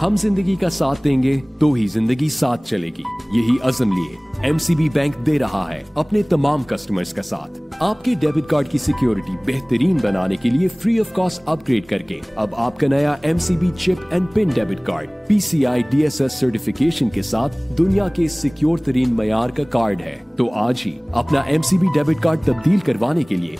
हम ज़िंदगी का साथ देंगे तो ही ज़िंदगी साथ चलेगी। यही अजम लिए एमसीबी बैंक दे रहा है अपने तमाम कस्टमर्स का साथ। आपके डेबिट कार्ड की सिक्योरिटी बेहतरीन बनाने के लिए फ्री ऑफ़ कॉस्ट अपग्रेड करके अब आपका नया MCB chip and pin debit card P C I D S S certification के साथ दुनिया के सिक्योर तरीन मैार का कार्ड है। तो आज ही अपना एमसीबी डेबिट कार्ड तब्दील करवाने के लिए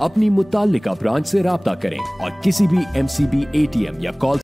अपनी मुतालिका ब्रांच ऐसी रबता करें और किसी भी एम सी या कॉल